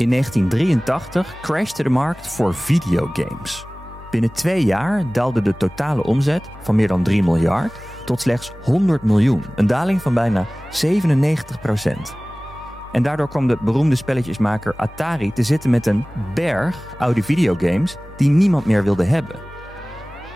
In 1983 crashte de markt voor videogames. Binnen twee jaar daalde de totale omzet van meer dan 3 miljard tot slechts 100 miljoen. Een daling van bijna 97 procent. En daardoor kwam de beroemde spelletjesmaker Atari te zitten met een berg oude videogames die niemand meer wilde hebben.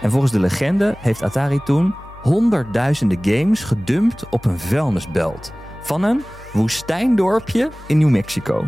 En volgens de legende heeft Atari toen honderdduizenden games gedumpt op een vuilnisbelt van een woestijndorpje in New Mexico.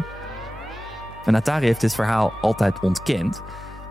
En heeft dit verhaal altijd ontkend.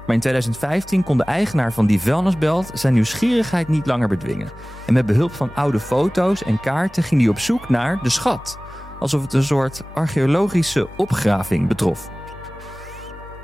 Maar in 2015 kon de eigenaar van die vuilnisbelt zijn nieuwsgierigheid niet langer bedwingen. En met behulp van oude foto's en kaarten ging hij op zoek naar de schat. Alsof het een soort archeologische opgraving betrof.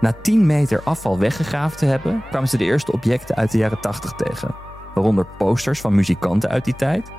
Na 10 meter afval weggegraven te hebben, kwamen ze de eerste objecten uit de jaren 80 tegen. Waaronder posters van muzikanten uit die tijd.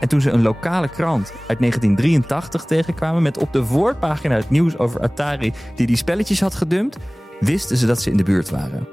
En toen ze een lokale krant uit 1983 tegenkwamen met op de voorpagina het nieuws over Atari die die spelletjes had gedumpt, wisten ze dat ze in de buurt waren.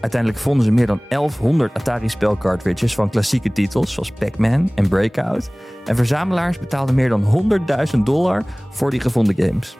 Uiteindelijk vonden ze meer dan 1100 Atari-spelcartridges van klassieke titels zoals Pac-Man en Breakout. En verzamelaars betaalden meer dan 100.000 dollar voor die gevonden games.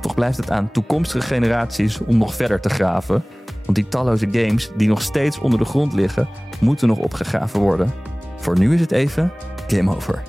Toch blijft het aan toekomstige generaties om nog verder te graven. Want die talloze games die nog steeds onder de grond liggen, moeten nog opgegraven worden. Voor nu is het even game over.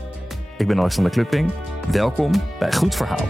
Ik ben Alexander Klupping. Welkom bij Goed Verhaal.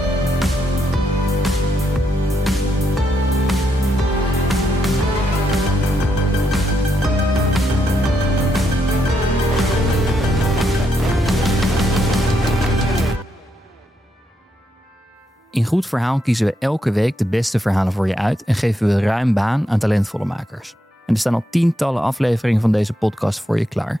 In Goed Verhaal kiezen we elke week de beste verhalen voor je uit en geven we ruim baan aan talentvolle makers. En er staan al tientallen afleveringen van deze podcast voor je klaar.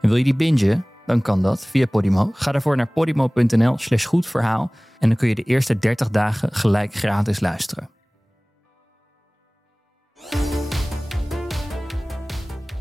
En wil je die bingen? Dan kan dat via Podimo. Ga daarvoor naar podimo.nl slash goedverhaal en dan kun je de eerste 30 dagen gelijk gratis luisteren.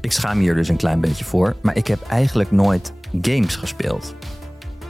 Ik schaam hier dus een klein beetje voor, maar ik heb eigenlijk nooit games gespeeld.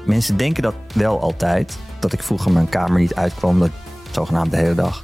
Mensen denken dat wel altijd, dat ik vroeger mijn kamer niet uitkwam, dat ik zogenaamd de hele dag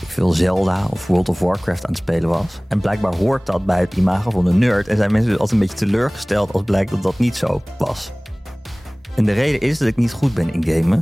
ik veel Zelda of World of Warcraft aan het spelen was. En blijkbaar hoort dat bij het imago van de nerd. En zijn mensen dus altijd een beetje teleurgesteld als blijkt dat dat niet zo was. En de reden is dat ik niet goed ben in gamen.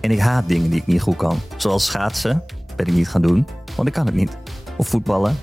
En ik haat dingen die ik niet goed kan. Zoals schaatsen ben ik niet gaan doen, want ik kan het niet. Of voetballen,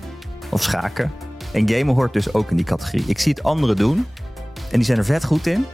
of schaken. En gamen hoort dus ook in die categorie. Ik zie het anderen doen en die zijn er vet goed in,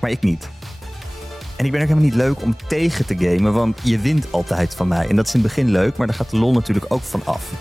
maar ik niet. En ik ben ook helemaal niet leuk om tegen te gamen, want je wint altijd van mij. En dat is in het begin leuk, maar daar gaat de lol natuurlijk ook van af.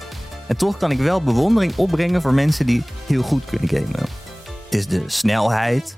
En toch kan ik wel bewondering opbrengen voor mensen die heel goed kunnen gamen. Het is de snelheid,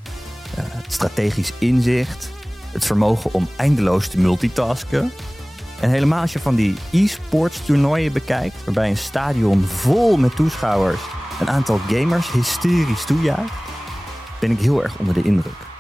eh, het strategisch inzicht, het vermogen om eindeloos te multitasken. En helemaal als je van die e-sports toernooien bekijkt, waarbij een stadion vol met toeschouwers een aantal gamers hysterisch toejuicht, ben ik heel erg onder de indruk.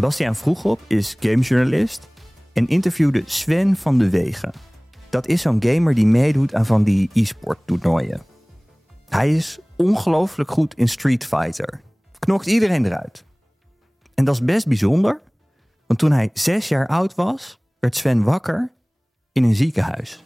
Bastiaan Vroegop is gamejournalist en interviewde Sven van de Wegen. Dat is zo'n gamer die meedoet aan van die e-sport toernooien. Hij is ongelooflijk goed in Street Fighter. Knokt iedereen eruit. En dat is best bijzonder, want toen hij zes jaar oud was, werd Sven wakker in een ziekenhuis.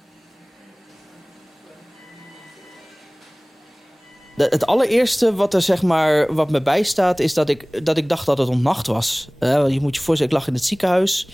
Het allereerste wat er zeg maar wat me bijstaat is dat ik, dat ik dacht dat het ontnacht was. Uh, je moet je voorstellen, ik lag in het ziekenhuis.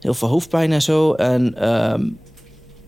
Heel veel hoofdpijn en zo. En ehm,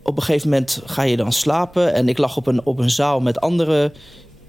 op een gegeven moment ga je dan slapen. En ik lag op een, op een zaal met andere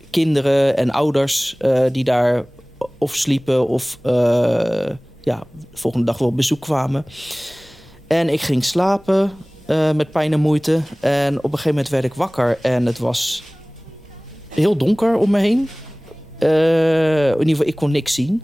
kinderen en ouders uh, die daar of sliepen of uh, ja, de volgende dag wel op bezoek kwamen. En ik ging slapen met pijn en moeite. En op een gegeven moment werd ik wakker en het was heel donker om me heen. Uh, in ieder geval, ik kon niks zien.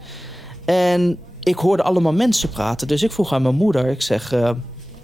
En ik hoorde allemaal mensen praten. Dus ik vroeg aan mijn moeder. Ik zeg, uh,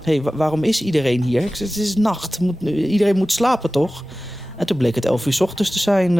hey, waarom is iedereen hier? Ik zeg, het is nacht. Moet, iedereen moet slapen, toch? En toen bleek het elf uur s ochtends te zijn. Uh,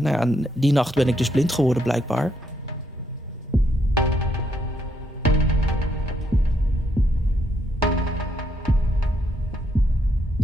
nou ja, die nacht ben ik dus blind geworden, blijkbaar.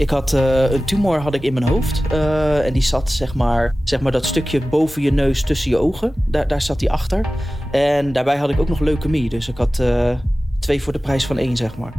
Ik had uh, een tumor had ik in mijn hoofd. Uh, en die zat zeg maar, zeg maar dat stukje boven je neus tussen je ogen. Daar, daar zat die achter. En daarbij had ik ook nog leukemie. Dus ik had uh, twee voor de prijs van één, zeg maar.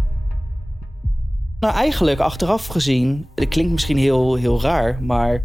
Nou, eigenlijk achteraf gezien, het klinkt misschien heel, heel raar, maar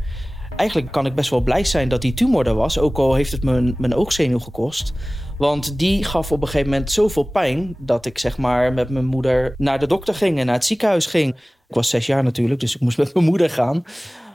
eigenlijk kan ik best wel blij zijn dat die tumor er was. Ook al heeft het mijn, mijn oogzenuw gekost. Want die gaf op een gegeven moment zoveel pijn... dat ik zeg maar met mijn moeder naar de dokter ging en naar het ziekenhuis ging. Ik was zes jaar natuurlijk, dus ik moest met mijn moeder gaan.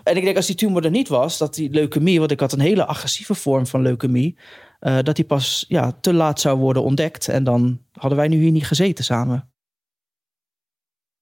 En ik denk als die tumor er niet was, dat die leukemie... want ik had een hele agressieve vorm van leukemie... Uh, dat die pas ja, te laat zou worden ontdekt. En dan hadden wij nu hier niet gezeten samen.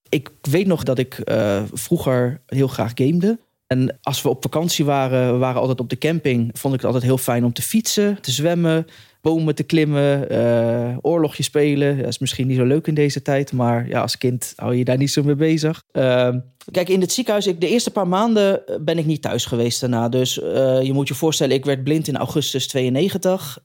Ik weet nog dat ik uh, vroeger heel graag gamede. En als we op vakantie waren, we waren altijd op de camping, vond ik het altijd heel fijn om te fietsen, te zwemmen, bomen te klimmen, uh, oorlogje spelen. Dat is misschien niet zo leuk in deze tijd, maar ja, als kind hou je daar niet zo mee bezig. Uh, kijk, in het ziekenhuis, ik, de eerste paar maanden ben ik niet thuis geweest daarna. Dus uh, je moet je voorstellen, ik werd blind in augustus 92.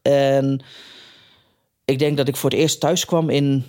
En ik denk dat ik voor het eerst thuis kwam in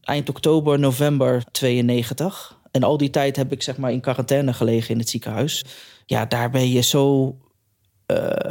eind oktober, november 92. En al die tijd heb ik zeg maar in quarantaine gelegen in het ziekenhuis. Ja, daar ben je zo. Uh,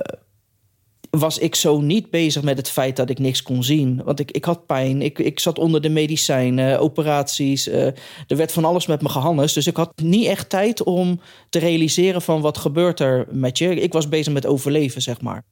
was ik zo niet bezig met het feit dat ik niks kon zien. Want ik, ik had pijn, ik, ik zat onder de medicijnen, operaties. Uh, er werd van alles met me gehandeld. Dus ik had niet echt tijd om te realiseren van wat gebeurt er met je. Ik was bezig met overleven, zeg maar.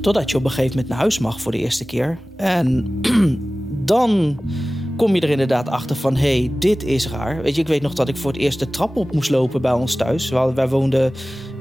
Totdat je op een gegeven moment naar huis mag voor de eerste keer. En dan kom je er inderdaad achter van... hé, hey, dit is raar. Weet je, ik weet nog dat ik voor het eerst de trap op moest lopen bij ons thuis. Wij, wij woonden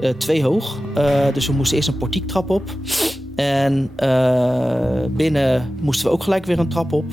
uh, twee hoog. Uh, dus we moesten eerst een portiektrap op. En uh, binnen moesten we ook gelijk weer een trap op.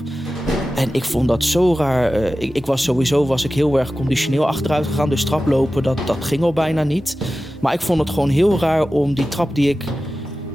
En ik vond dat zo raar. Ik, ik, was sowieso was ik heel erg conditioneel achteruit gegaan. Dus traplopen, dat, dat ging al bijna niet. Maar ik vond het gewoon heel raar om die trap die ik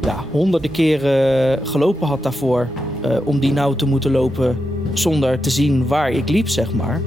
ja, honderden keren gelopen had daarvoor... om die nou te moeten lopen zonder te zien waar ik liep, zeg maar.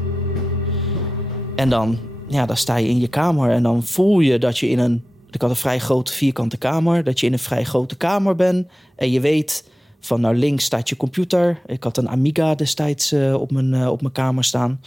En dan, ja, dan sta je in je kamer en dan voel je dat je in een... Ik had een vrij grote vierkante kamer, dat je in een vrij grote kamer bent. En je weet, van naar links staat je computer. Ik had een Amiga destijds uh, op, mijn, uh, op mijn kamer staan.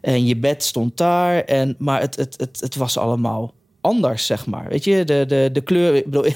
En je bed stond daar. En, maar het, het, het, het was allemaal anders, zeg maar. Weet je, de, de, de kleur... Bedoel,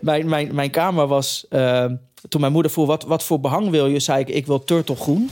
mijn, mijn, mijn kamer was... Uh, toen mijn moeder vroeg, wat, wat voor behang wil je? Zei ik, ik wil turtlegroen.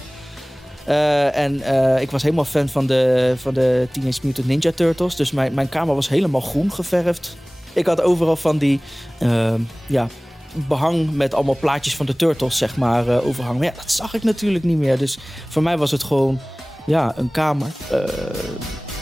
Uh, en uh, ik was helemaal fan van de, van de Teenage Mutant Ninja Turtles. Dus mijn, mijn kamer was helemaal groen geverfd. Ik had overal van die uh, ja, behang met allemaal plaatjes van de Turtles, zeg maar, uh, overhangen. Maar ja, dat zag ik natuurlijk niet meer. Dus voor mij was het gewoon ja, een kamer.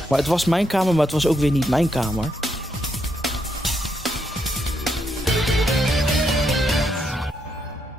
maar het was mijn kamer, maar het was ook weer niet mijn kamer.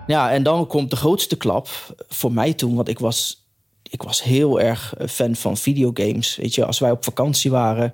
Ja, en dan komt de grootste klap voor mij toen, want ik was, ik was heel erg fan van videogames. Weet je, als wij op vakantie waren,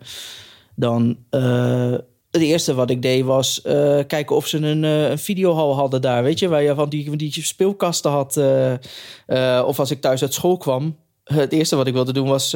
dan. Uh, het eerste wat ik deed was uh, kijken of ze een, uh, een videohal hadden daar. Weet je, waar je van die, die speelkasten had. of als ik thuis uit school kwam. Het eerste wat ik wilde doen was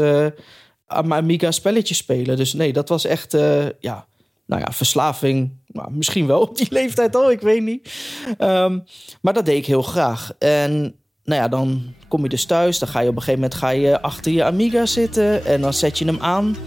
aan mijn Amiga spelletjes spelen. Dus nee, dat was echt. ja, nou ja, verslaving, nou, misschien wel op die leeftijd al, ik weet niet. Um, maar dat deed ik heel graag. En nou ja, dan kom je dus thuis, dan ga je op een gegeven moment ga je achter je Amiga zitten en dan zet je hem aan.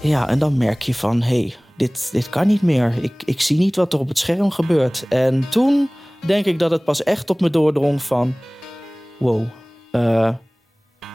Ja, en dan merk je van, hé, hey, dit, dit kan niet meer. Ik, ik zie niet wat er op het scherm gebeurt. En toen denk ik dat het pas echt op me doordrong van, wow, uh,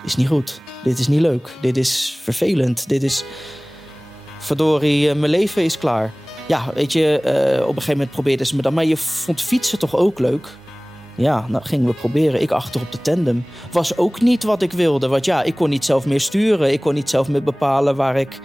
is niet goed. Dit is niet leuk. Dit is vervelend. Dit is verdorie, uh, mijn leven is klaar. Ja, weet je, uh, op een gegeven moment probeerden ze me dan. Maar je vond fietsen toch ook leuk? Ja, nou gingen we proberen. Ik achter op de tandem. Was ook niet wat ik wilde. Want ja, ik kon niet zelf meer sturen. Ik kon niet zelf meer bepalen waar ik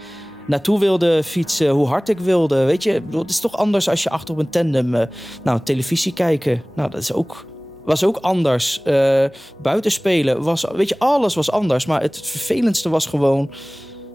naartoe wilde fietsen. Hoe hard ik wilde. Weet je, het is toch anders als je achter op een tandem... Uh, nou, televisie kijken. Nou, dat is ook was ook anders. Uh, buiten spelen was, weet je, alles was anders. Maar het vervelendste was gewoon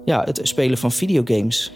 ja, het spelen van videogames.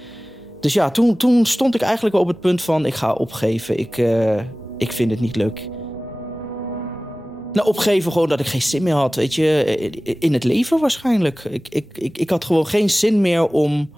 Dus ja, toen, toen stond ik eigenlijk op het punt van ik ga opgeven. Ik, uh, ik vind het niet leuk. Nou, opgeven gewoon dat ik geen zin meer had, weet je. In het leven waarschijnlijk. Ik, ik, ik, ik had gewoon geen zin meer om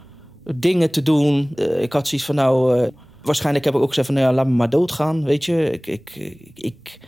dingen te doen. Uh, ik had zoiets van, nou... Waarschijnlijk heb ik ook gezegd van, nou ja, laat me maar doodgaan, weet je. Ik, ik, ik,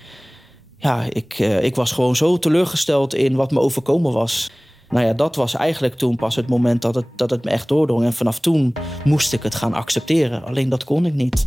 ja, ik, ik was gewoon zo teleurgesteld in wat me overkomen was. Nou ja, dat was eigenlijk toen pas het moment dat het, dat het me echt doordrong. En vanaf toen moest ik het gaan accepteren. Alleen dat kon ik niet.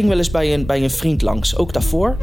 Ging wel eens bij een, bij een vriend langs. Ook daarvoor.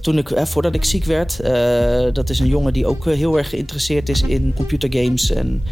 Toen ik, voordat ik ziek werd. Uh, dat is een jongen die ook heel erg geïnteresseerd is in computergames en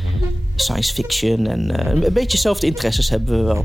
science fiction. En uh, een beetje dezelfde interesses hebben we wel.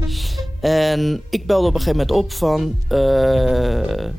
En ik belde op een gegeven moment op van.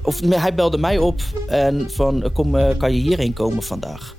Of hij belde mij op en van: kom, kan je hierheen komen vandaag?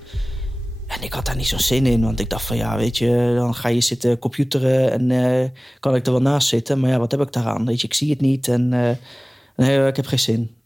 En ik had daar niet zo'n zin in, want ik dacht van ja, weet je, dan ga je zitten computeren en kan ik er wel naast zitten. Maar ja, wat heb ik daaraan? Weet je, ik zie het niet en nee, ik heb geen zin.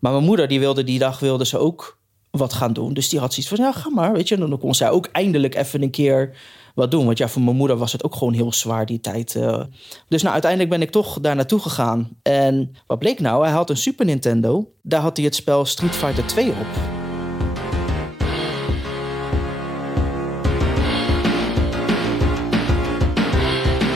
Maar mijn moeder, die wilde die dag wilde ze ook wat gaan doen. Dus die had zoiets van, ja, ga maar, weet je. En dan kon zij ook eindelijk even een keer wat doen. Want ja, voor mijn moeder was het ook gewoon heel zwaar die tijd. Uh. Dus nou, uiteindelijk ben ik toch daar naartoe gegaan. En wat bleek nou? Hij had een Super Nintendo. Daar had hij het spel Street Fighter 2 op.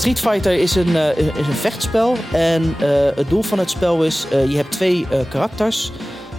Street Fighter is een, uh, is een vechtspel. En uh, het doel van het spel is: uh, je hebt twee karakters.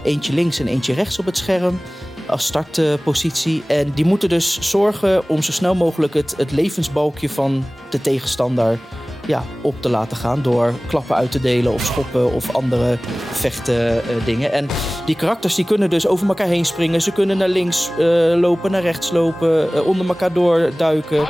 Eentje links en eentje rechts op het scherm. Als startpositie. en die moeten dus zorgen om zo snel mogelijk het, het levensbalkje van de tegenstander ja, op te laten gaan. Door klappen uit te delen of schoppen of andere vechten uh, dingen. En die karakters die kunnen dus over elkaar heen springen. Ze kunnen naar links uh, lopen, naar rechts lopen, uh, onder elkaar doorduiken.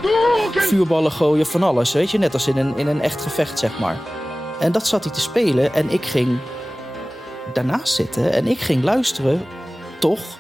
Vuurballen gooien, van alles. Weet je, net als in een, in een echt gevecht, zeg maar. En dat zat hij te spelen en ik ging daarnaast zitten en ik ging luisteren, toch,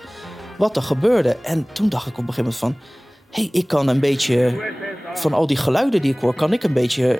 wat er gebeurde. En toen dacht ik op een gegeven moment van... hé, hey, ik kan een beetje van al die geluiden die ik hoor... kan ik een beetje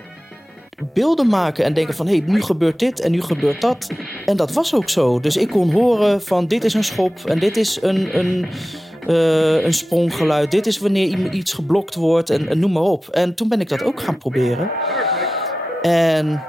beelden maken en denken van... hé, hey, nu gebeurt dit en nu gebeurt dat. En dat was ook zo. Dus ik kon horen van dit is een schop en dit is een, een, uh, een spronggeluid. Dit is wanneer iets geblokt wordt en, noem maar op. En toen ben ik dat ook gaan proberen. En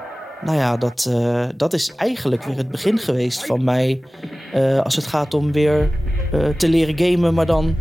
nou ja, dat, uh, dat is eigenlijk weer het begin geweest van mij... Uh, als het gaat om weer te leren gamen, maar dan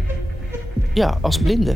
ja, als blinde.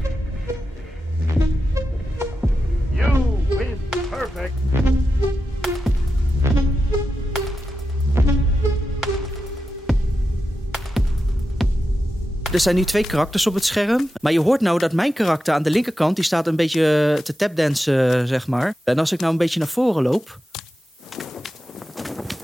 Er zijn nu twee karakters op het scherm. Maar je hoort nou dat mijn karakter aan de linkerkant... die staat een beetje te tapdansen, zeg maar. En als ik nou een beetje naar voren loop...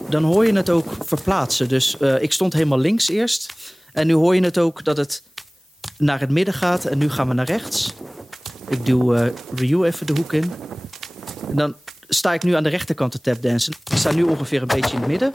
dan hoor je het ook verplaatsen. Dus uh, ik stond helemaal links eerst. En nu hoor je het ook dat het naar het midden gaat. En nu gaan we naar rechts. Ik duw uh, Ryu even de hoek in. En dan sta ik nu aan de rechterkant te tapdansen. Ik sta nu ongeveer een beetje in het midden,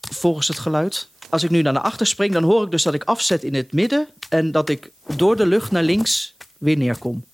volgens het geluid. Als ik nu naar achter spring, dan hoor ik dus dat ik afzet in het midden... en dat ik door de lucht naar links weer neerkom.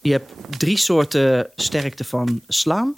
Je hebt drie soorten sterkte van slaan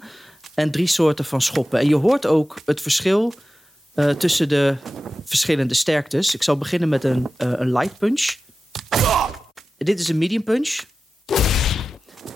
en drie soorten van schoppen. En je hoort ook het verschil uh, tussen de verschillende sterktes. Ik zal beginnen met een, uh, een light punch. Dit is een medium punch.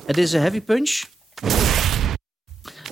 En dit is een heavy punch.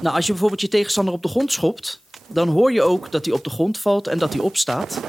Nou, als je bijvoorbeeld je tegenstander op de grond schopt, dan hoor je ook dat hij op de grond valt en dat hij opstaat.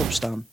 Opstaan.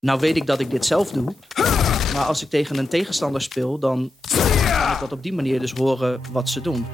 Nou weet ik dat ik dit zelf doe. Maar als ik tegen een tegenstander speel, dan kan ik dat op die manier dus horen wat ze doen.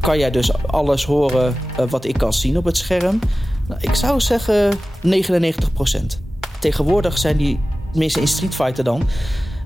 Kan jij dus alles horen uh, wat ik kan zien op het scherm? Nou, ik zou zeggen 99% Tegenwoordig zijn die, tenminste in Street Fighter dan...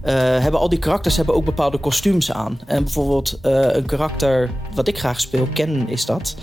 Uh, hebben al die karakters hebben ook bepaalde kostuums aan. En bijvoorbeeld uh, een karakter wat ik graag speel, Ken is dat...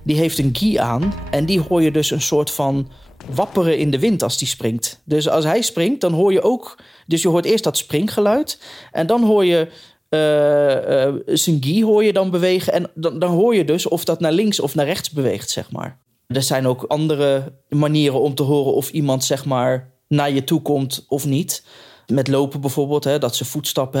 die heeft een gi aan en die hoor je dus een soort van wapperen in de wind als die springt. Dus als hij springt, dan hoor je ook... Dus je hoort eerst dat springgeluid en dan hoor je... Uh, zijn gi hoor je dan bewegen en dan, dan hoor je dus of dat naar links of naar rechts beweegt, zeg maar. Er zijn ook andere manieren om te horen of iemand zeg maar naar je toe komt of niet. Met lopen bijvoorbeeld, hè, dat ze voetstappen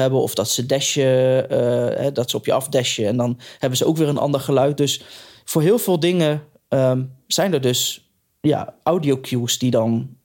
hebben of dat ze dashen, uh, dat ze op je afdashen. En dan hebben ze ook weer een ander geluid. Dus voor heel veel dingen um, zijn er dus ja, audio cues die dan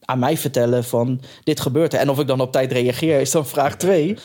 aan mij vertellen van dit gebeurt er. En of ik dan op tijd reageer is dan vraag 2.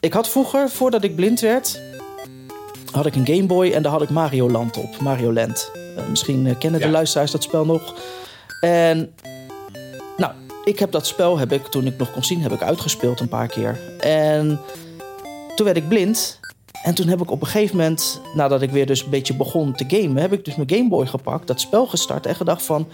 Ik had vroeger, voordat ik blind werd, had ik een Game Boy en daar had ik Mario Land op. Mario Land. Uh, misschien uh, kennen de ja. luisteraars dat spel nog. En ik heb dat spel, heb ik, toen ik nog kon zien, heb ik uitgespeeld een paar keer. En toen werd ik blind. En toen heb ik op een gegeven moment, nadat ik weer dus een beetje begon te gamen, heb ik dus mijn Game Boy gepakt, dat spel gestart en gedacht van,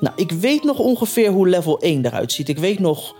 nou, ik weet nog ongeveer hoe level 1 eruit ziet. Ik weet nog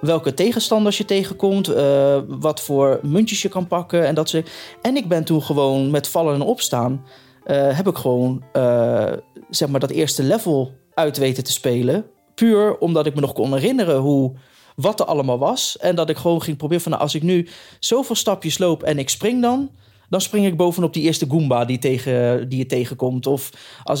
welke tegenstanders je tegenkomt, uh, wat voor muntjes je kan pakken en dat soort. En ik ben toen gewoon met vallen en opstaan, uh, heb ik gewoon uh, zeg maar dat eerste level uit weten te spelen. Puur omdat ik me nog kon herinneren hoe, wat er allemaal was. En dat ik gewoon ging proberen van... Nou, als ik nu zoveel stapjes loop en ik spring dan... dan spring ik bovenop die eerste Goomba die, tegen, die je tegenkomt. Of als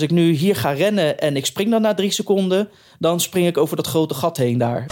ik nu hier ga rennen en ik spring dan na drie seconden... dan spring ik over dat grote gat heen daar.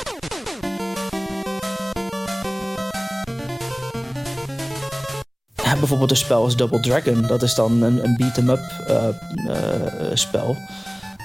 Bijvoorbeeld een spel als Double Dragon. Dat is dan een, een beat-em-up uh, uh, spel.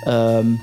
Um,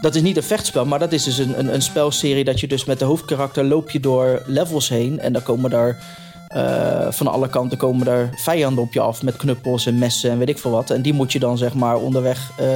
dat is niet een vechtspel, maar dat is dus een, een, een spelserie dat je dus met de hoofdkarakter loop je door levels heen. En dan komen daar uh, van alle kanten komen er vijanden op je af met knuppels en messen en weet ik veel wat. En die moet je dan zeg maar onderweg uh,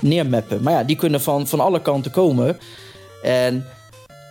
neermappen. Maar ja, die kunnen van, van alle kanten komen. En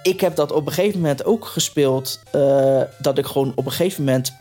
ik heb dat op een gegeven moment ook gespeeld. Uh, dat ik gewoon op een gegeven moment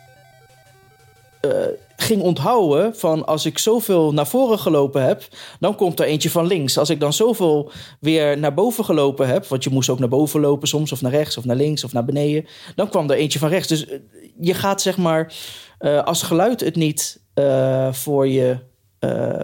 ging onthouden van als ik zoveel naar voren gelopen heb, dan komt er eentje van links. Als ik dan zoveel weer naar boven gelopen heb, want je moest ook naar boven lopen soms, of naar rechts, of naar links, of naar beneden, dan kwam er eentje van rechts. Dus eh, je gaat zeg maar, uh, als geluid het niet uh, voor je uh,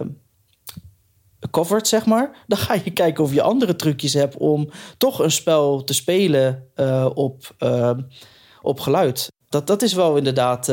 covert, zeg maar, dan ga je kijken of je andere trucjes hebt om toch een spel te spelen op, op geluid. Dat, dat is wel inderdaad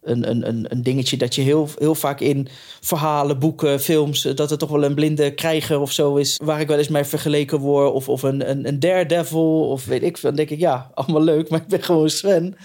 een, een, een dingetje dat je heel, heel vaak in verhalen, boeken, films, eh, dat er toch wel een blinde krijger of zo is, waar ik wel eens mee vergeleken word. Of, of een, een, een daredevil, of weet ik Dan denk ik, ja, allemaal leuk, maar ik ben gewoon Sven.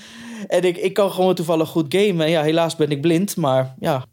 En ik, ik kan gewoon toevallig goed gamen. Ja, helaas ben ik blind, maar ja.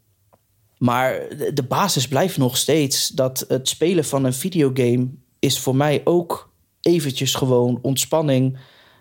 Maar de basis blijft nog steeds dat het spelen van een videogame is voor mij ook eventjes gewoon ontspanning.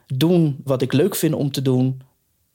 Doen wat ik leuk vind om te doen.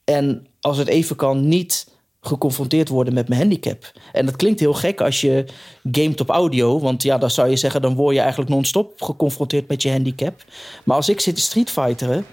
En als het even kan, niet geconfronteerd worden met mijn handicap. En dat klinkt heel gek als je gamet op audio. Want ja, dan zou je zeggen, dan word je eigenlijk non-stop geconfronteerd met je handicap. Maar als ik zit te streetfighteren,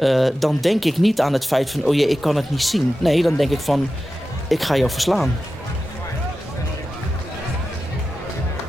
uh, dan denk ik niet aan het feit van... oh jee, ik kan het niet zien. Nee, dan denk ik van, ik ga jou verslaan.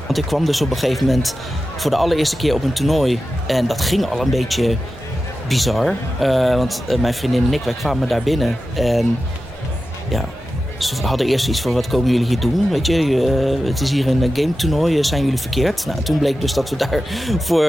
Want ik kwam dus op een gegeven moment voor de allereerste keer op een toernooi. En dat ging al een beetje bizar. Uh, want uh, mijn vriendin en ik, wij kwamen daar binnen. En ja, ze hadden eerst iets van wat komen jullie hier doen? Weet je, uh, het is hier een game toernooi, zijn jullie verkeerd? Nou, toen bleek dus dat we daar voor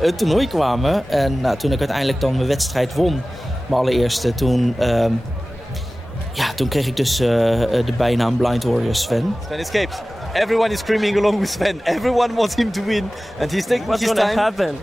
het toernooi kwamen. En nou, toen ik uiteindelijk dan mijn wedstrijd won, mijn allereerste, toen... ehm, ja, toen kreeg ik dus de bijnaam Blind Warrior Sven. Sven escapes. Everyone is screaming along with Sven. Everyone wants him to win. And he's taking What's his gonna time. happen?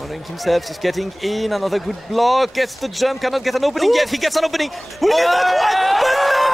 Honoring himself, just getting in. Another good block. Gets the jump. Cannot get an opening yet. He gets an opening. We need that one. But no!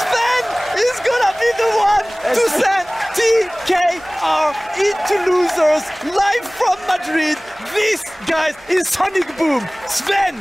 Sven is gonna be the one to send TKR into losers live from Madrid. This, guys, is Sonic Boom. Sven!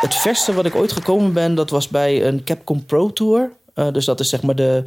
Het verste wat ik ooit gekomen ben, dat was bij een Capcom Pro Tour. Uh, dus dat is zeg maar de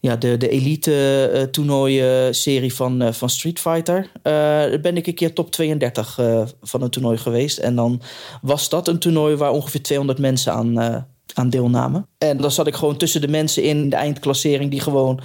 ja, de, de elite uh, toernooien serie van, uh, van Street Fighter. Uh, ben ik een keer top 32 van een toernooi geweest. En dan was dat een toernooi waar ongeveer 200 mensen aan, aan deelnamen. En dan zat ik gewoon tussen de mensen in de eindklassering die gewoon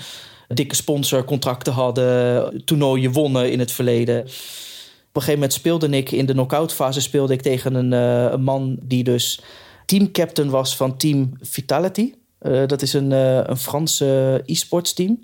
dikke sponsorcontracten hadden, toernooien wonnen in het verleden. Op een gegeven moment speelde ik in de knock-out fase speelde ik tegen een, een man die dus teamcaptain was van Team Vitality. Uh, dat is een, uh, een Franse e-sports team.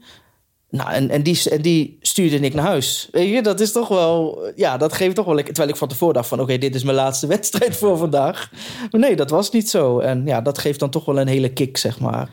Nou, en, en, die, en die stuurde ik naar huis. Weet je, dat is toch wel... Ja, dat geeft toch wel. Terwijl ik van tevoren dacht van... Oké, dit is mijn laatste wedstrijd voor vandaag. Maar nee, dat was niet zo. En ja, dat geeft dan toch wel een hele kick, zeg maar.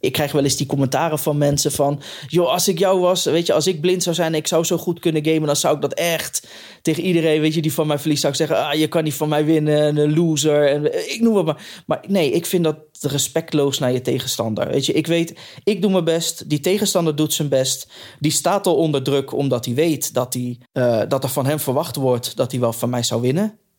Ik krijg wel eens die commentaren van mensen van... joh, als ik jou was, weet je, als ik blind zou zijn... ik zou zo goed kunnen gamen, dan zou ik dat echt... tegen iedereen, weet je, die van mij verliest... zou ik zeggen, ah, je kan niet van mij winnen, een loser. En, ik noem het maar. Maar nee, ik vind dat respectloos naar je tegenstander. Weet je, ik weet, ik doe mijn best. Die tegenstander doet zijn best. Die staat al onder druk omdat hij weet dat, hij, uh, dat er van hem verwacht wordt... dat hij wel van mij zou winnen.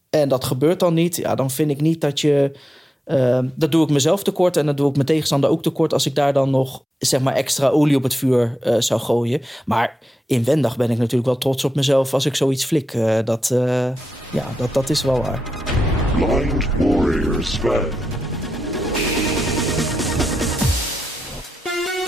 En dat gebeurt dan niet. Ja, dan vind ik niet dat je... Ehm, dat doe ik mezelf tekort en dat doe ik mijn tegenstander ook tekort als ik daar dan nog zeg maar extra olie op het vuur eh, zou gooien. Maar inwendig ben ik natuurlijk wel trots op mezelf als ik zoiets flik. Eh, dat, eh, ja, dat, dat is wel waar. Blind Warriors.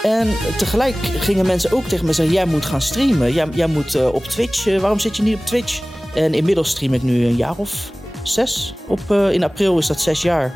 En tegelijk gingen mensen ook tegen me zeggen: Jij moet gaan streamen. Jij, jij moet op Twitch. Waarom zit je niet op Twitch? En inmiddels stream ik nu een jaar of zes. Op, in april is dat zes jaar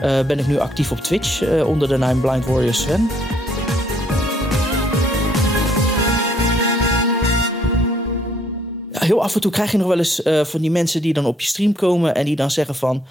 ben ik nu actief op Twitch onder de Nine Blind Warriors Sven. heel af en toe krijg je nog wel eens van die mensen die dan op je stream komen en die dan zeggen van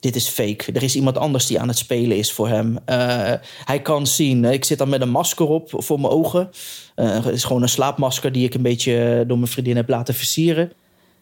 dit is fake. Er is iemand anders die aan het spelen is voor hem. Hij kan zien. Ik zit dan met een masker op voor mijn ogen. Het is gewoon een slaapmasker die ik een beetje door mijn vriendin heb laten versieren.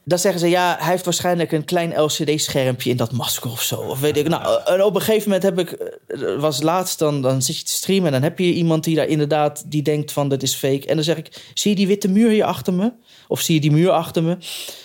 Dan zeggen ze, ja, hij heeft waarschijnlijk een klein LCD-schermpje in dat masker of zo. Of weet ik. Nou, en op een gegeven moment heb ik, eh, was laatst, dan, dan zit je te streamen en dan heb je iemand die daar inderdaad, die denkt van, dit is fake. En dan zeg ik, zie je die witte muur hier achter me? Of zie je die muur achter me?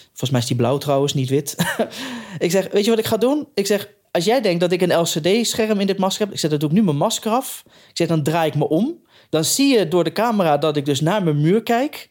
Volgens mij is die blauw trouwens, niet wit. ik zeg, weet je wat ik ga doen? Ik zeg, als jij denkt dat ik een LCD-scherm in dit masker heb... ik zeg, dan doe ik nu mijn masker af. Ik zeg, dan draai ik me om. Dan zie je door de camera dat ik dus naar mijn muur kijk...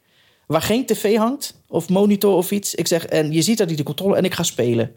waar geen tv hangt of monitor of iets. Ik zeg, en je ziet dat ik de controle en ik ga spelen.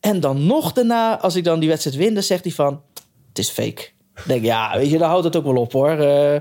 En dan nog daarna, als ik dan die wedstrijd win... dan zegt hij van, het is fake. Dan denk ik, ja, weet je, dan houdt het ook wel op hoor. Uh,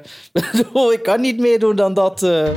ik kan niet meer doen dan dat... Uh.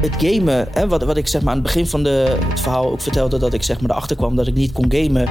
het gamen, wat, wat ik zeg maar aan het begin van de, het verhaal ook vertelde, dat ik zeg maar erachter kwam dat ik niet kon gamen.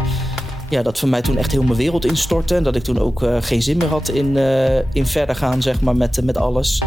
Ja, dat voor mij toen echt heel mijn wereld instortte. En dat ik toen ook uh, geen zin meer had in, uh, in verder gaan, zeg maar, met, met alles.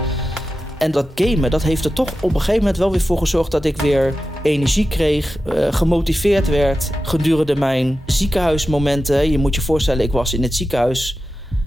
En dat gamen, dat heeft er toch op een gegeven moment wel weer voor gezorgd dat ik weer energie kreeg, uh, gemotiveerd werd gedurende mijn ziekenhuismomenten. Je moet je voorstellen, ik was in het ziekenhuis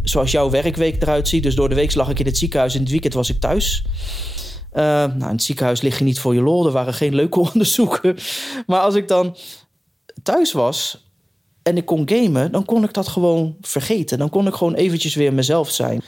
zoals jouw werkweek eruit ziet. Dus door de week lag ik in het ziekenhuis, in het weekend was ik thuis. Nou, in het ziekenhuis lig je niet voor je lol. Er waren geen leuke onderzoeken. Maar als ik dan thuis was en ik kon gamen, dan kon ik dat gewoon vergeten. Dan kon ik gewoon eventjes weer mezelf zijn.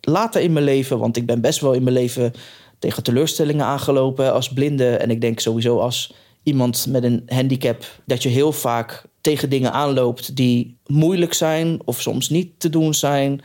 Later in mijn leven, want ik ben best wel in mijn leven tegen teleurstellingen aangelopen als blinde. En ik denk sowieso als iemand met een handicap dat je heel vaak tegen dingen aanloopt die moeilijk zijn of soms niet te doen zijn.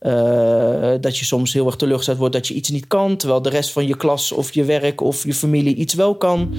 Uh, dat je soms heel erg teleurgesteld wordt dat je iets niet kan, terwijl de rest van je klas of je werk of je familie iets wel kan.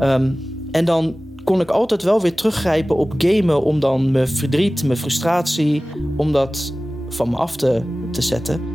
Um, en dan kon ik altijd wel weer teruggrijpen op gamen om dan mijn verdriet, mijn frustratie, om dat van me af te, te zetten.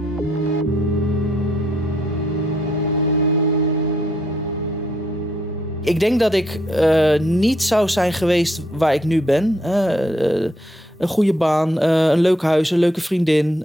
Ik denk dat ik uh, niet zou zijn geweest waar ik nu ben. Uh, een goede baan, uh, een leuk huis, een leuke vriendin.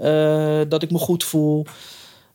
Dat ik me goed voel.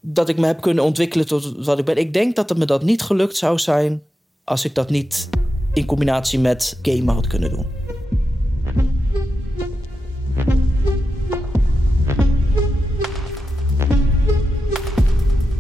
Dat ik me heb kunnen ontwikkelen tot wat ik ben. Ik denk dat het me dat niet gelukt zou zijn als ik dat niet in combinatie met gamen had kunnen doen.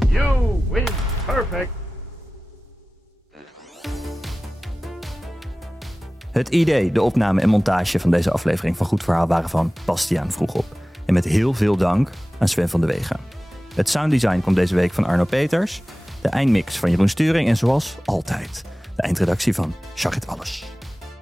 You win perfect. Het idee, de opname en montage van deze aflevering van Goed Verhaal waren van Bastiaan Vroegop. En met heel veel dank aan Sven van de Wegen. Het sounddesign komt deze week van Arno Peters. De eindmix van Jeroen Sturing. En zoals altijd, eindredactie van Charit Alles.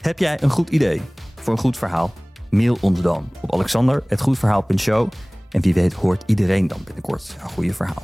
Heb jij een goed idee voor een goed verhaal? Mail ons dan op alexander.goedverhaal.show. En wie weet hoort iedereen dan binnenkort een goede verhaal.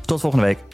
Tot volgende week.